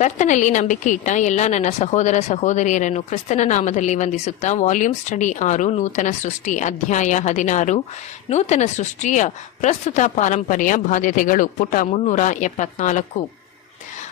ಕರ್ತನಲ್ಲಿ ನಂಬಿಕೆ ಇಟ್ಟ ಎಲ್ಲ ನನ್ನ ಸಹೋದರ ಸಹೋದರಿಯರನ್ನು ಕ್ರಿಸ್ತನ ನಾಮದಲ್ಲಿ ವಂದಿಸುತ್ತಾ ವಾಲ್ಯೂಮ್ ಸ್ಟಡಿ ಆರು, ನೂತನ ಸೃಷ್ಟಿ ಅಧ್ಯಾಯ ಹದಿನಾರು. ನೂತನ ಸೃಷ್ಟಿಯ ಪ್ರಸ್ತುತ ಪಾರಂಪರ್ಯ ಬಾಧ್ಯತೆಗಳು ಪುಟ ಮುನ್ನೂರ ಎಪ್ಪತ್ನಾಲ್ಕು.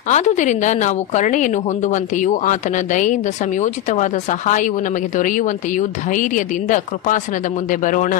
ಆದುದರಿಂದ ನಾವು ಕರುಣೆಯನ್ನು ಹೊಂದುವಂತೆಯೂ ಆತನ ದಯೆಯಿಂದ ಸಂಯೋಜಿತವಾದ ಸಹಾಯವು ನಮಗೆ ದೊರೆಯುವಂತೆಯೂ ಧೈರ್ಯದಿಂದ ಕೃಪಾಸನದ ಮುಂದೆ ಬರೋಣ.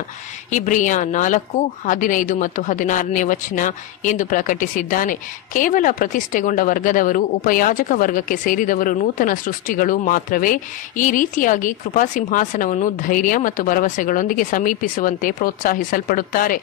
ಇಬ್ರಿಯ ನಾಲ್ಕು, ಹದಿನೈದು ಮತ್ತು ಹದಿನಾರನೇ ವಚನ ಎಂದು ಪ್ರಕಟಿಸಿದ್ದಾನೆ. ಕೇವಲ ಪ್ರತಿಷ್ಠೆಗೊಂಡ ವರ್ಗದವರು, ಉಪಯಾಜಕ ವರ್ಗಕ್ಕೆ ಸೇರಿದವರು ನೂತನ ಸೃಷ್ಟಿಗಳು ಮಾತ್ರವೇ. ಈ ರೀತಿಯಾಗಿ ಕೃಪಾಸಿಂಹಾಸನವನ್ನು ಧೈರ್ಯ ಮತ್ತು ಭರವಸೆಗಳೊಂದಿಗೆ ಸಮೀಪಿಸುವಂತೆ ಪ್ರೋತ್ಸಾಹಿಸಲ್ಪಡುತ್ತಾರೆ.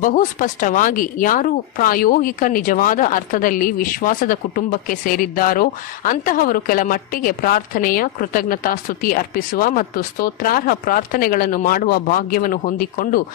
ಬಹು ಸ್ಪಷ್ಟವಾಗಿ ಯಾರು ಪ್ರಾಯೋಗಿಕ ನಿಜವಾದ ಅರ್ಥದಲ್ಲಿ ವಿಶ್ವಾಸದ ಕುಟುಂಬಕ್ಕೆ ಸೇರಿದ್ದಾರೋ ಅಂತಹವರು ಕೆಳಮಟ್ಟಿಗೆ ಪ್ರಾರ್ಥನೆಯ ಕೃತಜ್ಞತಾ ಸ್ತುತಿ ಅರ್ಪಿಸುವ ಮತ್ತು ಸ್ತೋತ್ರಾರ್ಹ ಪ್ರಾರ್ಥನೆಗಳನ್ನು ಮಾಡುವ ಭಾಗ್ಯವನ್ನು ಹೊಂದಿಕೊಂಡು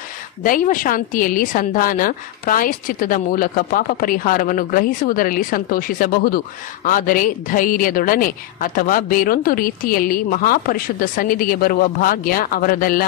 ದೈವ ಶಾಂತಿಯಲ್ಲಿ ಸಂಧಾನ ಪ್ರಾಯಶ್ಚಿತ್ತದ ಮೂಲಕ ಪಾಪ ಪರಿಹಾರವನ್ನು ಗ್ರಹಿಸುವುದರಲ್ಲಿ ಸಂತೋಷಿಸಬಹುದು. ಆದರೆ ಧೈರ್ಯದೊಡನೆ ಅಥವಾ ಬೇರೊಂದು ರೀತಿಯಲ್ಲಿ ಮಹಾಪರಿಶುದ್ಧ ಸನ್ನಿಧಿಗೆ ಬರುವ ಭಾಗ್ಯ ಅವರದಲ್ಲ.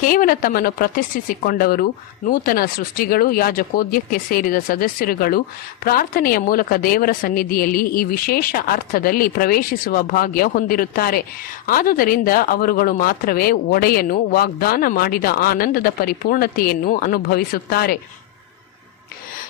ಕೇವಲ ತಮ್ಮನ್ನು ಪ್ರತಿಷ್ಠಿಸಿಕೊಂಡವರು, ನೂತನ ಸೃಷ್ಟಿಗಳು, ಯಾಜಕೋದ್ಯಕ್ಕೆ ಸೇರಿದ ಸದಸ್ಯರುಗಳು ಪ್ರಾರ್ಥನೆಯ ಮೂಲಕ ದೇವರ ಸನ್ನಿಧಿಯಲ್ಲಿ ಈ ವಿಶೇಷ ಅರ್ಥದಲ್ಲಿ ಪ್ರವೇಶಿಸುವ ಭಾಗ್ಯ ಹೊಂದಿರುತ್ತಾರೆ. ಆದುದರಿಂದ ಅವರುಗಳು ಮಾತ್ರವೇ ಒಡೆಯನು ವಾಗ್ದಾನ ಮಾಡಿದ ಆನಂದದ ಪರಿಪೂರ್ಣತೆಯನ್ನು ಅನುಭವಿಸುತ್ತಾರೆ.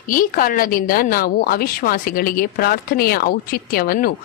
ಈ ಕಾರಣದಿಂದ ನಾವು ಅವಿಶ್ವಾಸಿಗಳಿಗೆ ಪ್ರಾರ್ಥನೆಯ ಔಚಿತ್ಯವನ್ನು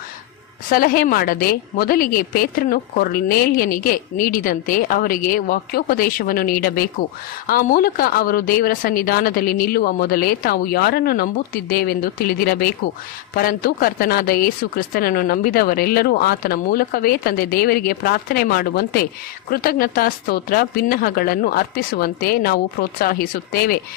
ಸಲಹೆ ಮಾಡದೆ ಮೊದಲಿಗೆ ಪೇತ್ರನು ಕೊರ್ನೇಲ್ಯನಿಗೆ ನೀಡಿದಂತೆ ಅವರಿಗೆ ವಾಕ್ಯೋಪದೇಶವನ್ನು ನೀಡಬೇಕು. ಆ ಮೂಲಕ ಅವರು ದೇವರ ಸನ್ನಿಧಾನದಲ್ಲಿ ನಿಲ್ಲುವ ಮೊದಲೇ ತಾವು ಯಾರನ್ನು ನಂಬುತ್ತಿದ್ದೇವೆಂದು ತಿಳಿದಿರಬೇಕು. ಪರಂತು ಕರ್ತನಾದ ಯೇಸು ಕ್ರಿಸ್ತನನ್ನು ನಂಬಿದವರೆಲ್ಲರೂ ಆತನ ಮೂಲಕವೇ ತಂದೆ ದೇವರಿಗೆ ಪ್ರಾರ್ಥನೆ ಮಾಡುವಂತೆ, ಕೃತಜ್ಞತಾ ಸ್ತೋತ್ರ ಭಿನ್ನಹಗಳನ್ನು ಅರ್ಪಿಸುವಂತೆ ನಾವು ಪ್ರೋತ್ಸಾಹಿಸುತ್ತೇವೆ.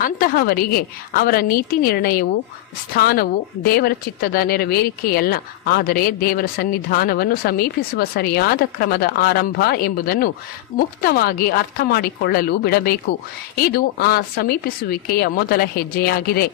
ಅಂತಹವರಿಗೆ ಅವರ ನೀತಿ ನಿರ್ಣಯವು, ಸ್ಥಾನವು ದೇವರ ಚಿತ್ತದ ನೆರವೇರಿಕೆಯಲ್ಲ, ಆದರೆ ದೇವರ ಸನ್ನಿಧಾನವನ್ನು ಸಮೀಪಿಸುವ ಸರಿಯಾದ ಕ್ರಮದ ಆರಂಭ ಎಂಬುದನ್ನು ಮುಕ್ತವಾಗಿ ಅರ್ಥ ಮಾಡಿಕೊಳ್ಳಲು ಬಿಡಬೇಕು. ಇದು ಆ ಸಮೀಪಿಸುವಿಕೆಯ ಮೊದಲ ಹೆಜ್ಜೆಯಾಗಿದೆ.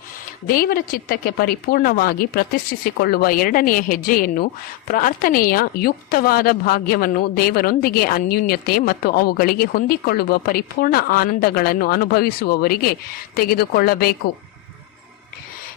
ದೇವರ ಚಿತ್ತಕ್ಕೆ ಪರಿಪೂರ್ಣವಾಗಿ ಪ್ರತಿಷ್ಠಿಸಿಕೊಳ್ಳುವ ಎರಡನೆಯ ಹೆಜ್ಜೆಯನ್ನು ಪ್ರಾರ್ಥನೆಯ ಯುಕ್ತವಾದ ಭಾಗ್ಯವನ್ನು ದೇವರೊಂದಿಗೆ ಅನ್ಯೂನ್ಯತೆ ಮತ್ತು ಅವುಗಳಿಗೆ ಹೊಂದಿಕೊಳ್ಳುವ ಪರಿಪೂರ್ಣ ಆನಂದಗಳನ್ನು ಅನುಭವಿಸುವವರಿಗೆ ತೆಗೆದುಕೊಳ್ಳಬೇಕು.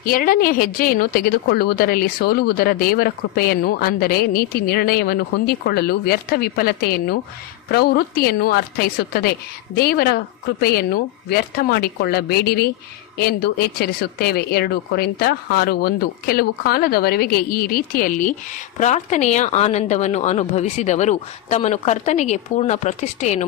ಎರಡನೆಯ ಹೆಜ್ಜೆಯನ್ನು ತೆಗೆದುಕೊಳ್ಳುವುದರಲ್ಲಿ ಸೋಲುವುದರ ದೇವರ ಕೃಪೆಯನ್ನು ಅಂದರೆ ನೀತಿ ನಿರ್ಣಯವನ್ನು ಹೊಂದಿಕೊಳ್ಳಲು ವ್ಯರ್ಥ ವಿಫಲತೆಯನ್ನು ಪ್ರವೃತ್ತಿಯನ್ನು ಅರ್ಥೈಸುತ್ತದೆ. ದೇವರ ಕೃಪೆಯನ್ನು ವ್ಯರ್ಥ ಮಾಡಿಕೊಳ್ಳಬೇಡಿರಿ ಎಂದು ಎಚ್ಚರಿಸುತ್ತೇವೆ. ಎರಡು ಕೊರಿಂತ ಆರು ಒಂದು. ಕೆಲವು ಕಾಲದವರೆಗೆ ಈ ರೀತಿಯಲ್ಲಿ ಪ್ರಾರ್ಥನೆಯ ಆನಂದವನ್ನು ಅನುಭವಿಸಿದವರು ತಮ್ಮನ್ನು ಕರ್ತನಿಗೆ ಪೂರ್ಣ ಪ್ರತಿಷ್ಠೆಯನ್ನು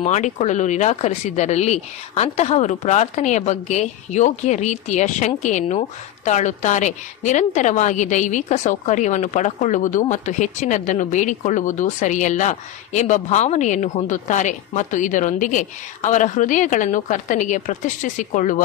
ಮಾಡಿಕೊಳ್ಳಲು ನಿರಾಕರಿಸಿದರಲ್ಲಿ ಅಂತಹವರು ಪ್ರಾರ್ಥನೆಯ ಬಗ್ಗೆ ಯೋಗ್ಯ ರೀತಿಯ ಶಂಕೆಯನ್ನು ತಾಳುತ್ತಾರೆ. ನಿರಂತರವಾಗಿ ದೈವಿಕ ಸೌಕರ್ಯವನ್ನು ಪಡಕೊಳ್ಳುವುದು ಮತ್ತು ಹೆಚ್ಚಿನದ್ದನ್ನು ಬೇಡಿಕೊಳ್ಳುವುದು ಸರಿಯಲ್ಲ ಎಂಬ ಭಾವನೆಯನ್ನು ಹೊಂದುತ್ತಾರೆ ಮತ್ತು ಇದರೊಂದಿಗೆ ಅವರ ಹೃದಯಗಳನ್ನು ಕರ್ತನಿಗೆ ಪ್ರತಿಷ್ಠಿಸಿಕೊಳ್ಳುವ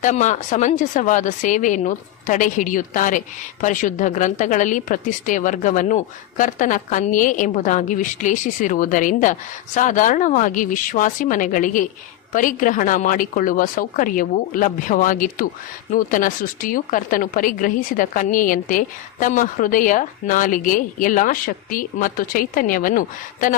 ತಮ್ಮ ಸಮಂಜಸವಾದ ಸೇವೆಯನ್ನು ತಡೆ ಹಿಡಿಯುತ್ತಾರೆ ಪರಿಶುದ್ಧ ಗ್ರಂಥಗಳಲ್ಲಿ ಪ್ರತಿಷ್ಠೆ ವರ್ಗವನ್ನು ಕರ್ತನ ಕನ್ಯೆ ಎಂಬುದಾಗಿ ವಿಶ್ಲೇಷಿಸಿರುವುದರಿಂದ ಸಾಧಾರಣವಾಗಿ ವಿಶ್ವಾಸಿ ಮನೆಗಳಿಗೆ ಪರಿಗ್ರಹಣ ಮಾಡಿಕೊಳ್ಳುವ ಸೌಕರ್ಯವು ಲಭ್ಯವಾಗಿತ್ತು. ನೂತನ ಸೃಷ್ಟಿಯು ಕರ್ತನು ಪರಿಗ್ರಹಿಸಿದ ಕನ್ಯೆಯಂತೆ ತಮ್ಮ ಹೃದಯ, ನಾಲಿಗೆ, ಎಲ್ಲಾ ಶಕ್ತಿ ಮತ್ತು ಚೈತನ್ಯವನ್ನು ತನ್ನ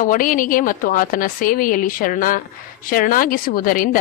ಒಡೆಯನಿಗೆ ಮತ್ತು ಆತನ ಸೇವೆಯಲ್ಲಿ ಶರಣ, ಶರಣಾಗಿಸುವುದರಿಂದ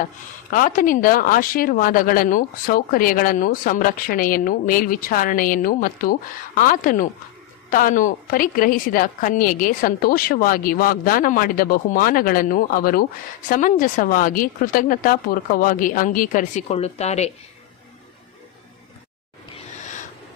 ಆತನಿಂದ ಆಶೀರ್ವಾದಗಳನ್ನು, ಸೌಕರ್ಯಗಳನ್ನು, ಸಂರಕ್ಷಣೆಯನ್ನು, ಮೇಲ್ವಿಚಾರಣೆಯನ್ನು ಮತ್ತು ಆತನು ತಾನು ಪರಿಗ್ರಹಿಸಿದ ಕನ್ಯೆಗೆ ಸಂತೋಷವಾಗಿ ವಾಗ್ದಾನ ಮಾಡಿದ ಬಹುಮಾನಗಳನ್ನು ಅವರು ಸಮಂಜಸವಾಗಿ, ಕೃತಜ್ಞತಾಪೂರ್ವಕವಾಗಿ ಅಂಗೀಕರಿಸಿಕೊಳ್ಳುತ್ತಾರೆ.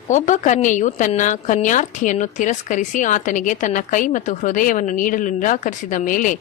ಒಬ್ಬ ಕನ್ಯೆಯು ತನ್ನ ಕನ್ಯಾರ್ಥಿಯನ್ನು ತಿರಸ್ಕರಿಸಿ ಆತನಿಗೆ ತನ್ನ ಕೈ ಮತ್ತು ಹೃದಯವನ್ನು ನೀಡಲು ನಿರಾಕರಿಸಿದ ಮೇಲೆ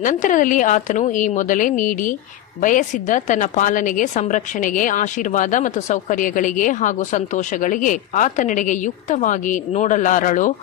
ನಂತರದಲ್ಲಿ ಆತನು ಈ ಮೊದಲೇ ನೀಡಿ ಬಯಸಿದ್ದ ತನ್ನ ಪಾಲನೆಗೆ, ಸಂರಕ್ಷಣೆಗೆ, ಆಶೀರ್ವಾದ ಮತ್ತು ಸೌಕರ್ಯಗಳಿಗೆ ಹಾಗೂ ಸಂತೋಷಗಳಿಗೆ ಆತನೆಡೆಗೆ ಯುಕ್ತವಾಗಿ ನೋಡಲಾರಳೋ.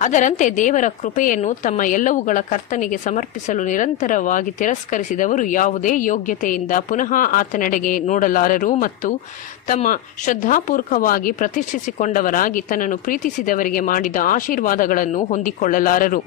ಅದರಂತೆ ದೇವರ ಕೃಪೆಯನ್ನು ತಮ್ಮ ಎಲ್ಲವುಗಳ ಕರ್ತನಿಗೆ ಸಮರ್ಪಿಸಲು ನಿರಂತರವಾಗಿ ತಿರಸ್ಕರಿಸಿದವರು ಯಾವುದೇ ಯೋಗ್ಯತೆಯಿಂದ ಪುನಃ ಆತನೆಡೆಗೆ ನೋಡಲಾರರು ಮತ್ತು ತಮ್ಮ ಶ್ರದ್ಧಾಪೂರ್ವಕವಾಗಿ ಪ್ರತಿಷ್ಠಿಸಿಕೊಂಡವರಾಗಿ ತನ್ನನ್ನು ಪ್ರೀತಿಸಿದವರಿಗೆ ಮಾಡಿದ ಆಶೀರ್ವಾದಗಳನ್ನು ಹೊಂದಿಕೊಳ್ಳಲಾರರು.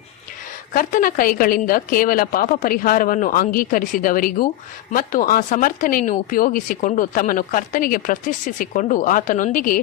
ಕರ್ತನ ಕೈಗಳಿಂದ ಕೇವಲ ಪಾಪ ಪರಿಹಾರವನ್ನು ಅಂಗೀಕರಿಸಿದವರಿಗೂ ಮತ್ತು ಆ ಸಮರ್ಥನೆಯನ್ನು ಉಪಯೋಗಿಸಿಕೊಂಡು ತಮ್ಮನ್ನು ಕರ್ತನಿಗೆ ಪ್ರತಿಷ್ಠಿಸಿಕೊಂಡು ಆತನೊಂದಿಗೆ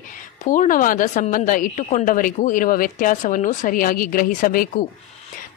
ಪೂರ್ಣವಾದ ಸಂಬಂಧ ಇಟ್ಟುಕೊಂಡವರಿಗೂ ಇರುವ ವ್ಯತ್ಯಾಸವನ್ನು ಸರಿಯಾಗಿ ಗ್ರಹಿಸಬೇಕು.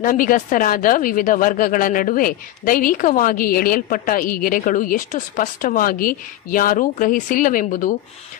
ನಂಬಿಗಸ್ತರಾದ ವಿವಿಧ ವರ್ಗಗಳ ನಡುವೆ ದೈವಿಕವಾಗಿ ಎಳೆಯಲ್ಪಟ್ಟ ಈ ಗೆರೆಗಳು ಎಷ್ಟು ಸ್ಪಷ್ಟವಾಗಿ ಯಾರೂ ಗ್ರಹಿಸಿಲ್ಲವೆಂಬುದು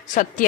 ಸತ್ಯ.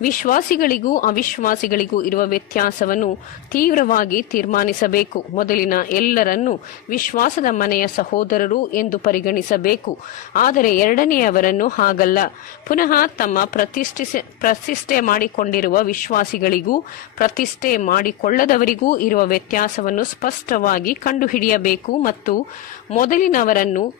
ವಿಶ್ವಾಸಿಗಳಿಗೂ ಅವಿಶ್ವಾಸಿಗಳಿಗೂ ಇರುವ ವ್ಯತ್ಯಾಸವನ್ನು ತೀವ್ರವಾಗಿ ತೀರ್ಮಾನಿಸಬೇಕು. ಮೊದಲಿನ ಎಲ್ಲರನ್ನೂ ವಿಶ್ವಾಸದ ಮನೆಯ ಸಹೋದರರು ಎಂದು ಪರಿಗಣಿಸಬೇಕು. ಆದರೆ ಎರಡನೆಯವರನ್ನು ಹಾಗಲ್ಲ. ಪುನಃ ತಮ್ಮ ಪ್ರತಿಷ್ಠಿಸ, ಪ್ರತಿಷ್ಠೆ ಮಾಡಿಕೊಂಡಿರುವ ವಿಶ್ವಾಸಿಗಳಿಗೂ, ಪ್ರತಿಷ್ಠೆ ಮಾಡಿಕೊಳ್ಳದವರಿಗೂ ಇರುವ ವ್ಯತ್ಯಾಸವನ್ನು ಸ್ಪಷ್ಟವಾಗಿ ಕಂಡುಹಿಡಿಯಬೇಕು ಮತ್ತು ಮೊದಲಿನವರನ್ನು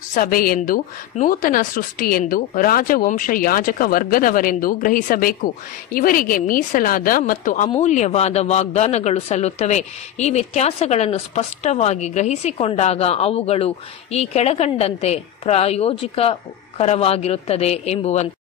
ಸಭೆ ಎಂದು ನೂತನ ಸೃಷ್ಟಿ ಎಂದು ರಾಜವಂಶ ಯಾಜಕ ವರ್ಗದವರೆಂದು ಗ್ರಹಿಸಬೇಕು. ಇವರಿಗೆ ಮೀಸಲಾದ ಮತ್ತು ಅಮೂಲ್ಯವಾದ ವಾಗ್ದಾನಗಳು ಸಲ್ಲುತ್ತವೆ. ಈ ವ್ಯತ್ಯಾಸಗಳನ್ನು ಸ್ಪಷ್ಟವಾಗಿ ಗ್ರಹಿಸಿಕೊಂಡಾಗ ಅವುಗಳು ಈ ಕೆಳಕಂಡಂತೆ ಪ್ರಾಯೋಜಿಕಕರವಾಗಿರುತ್ತದೆ ಎಂಬುವಂತೆ.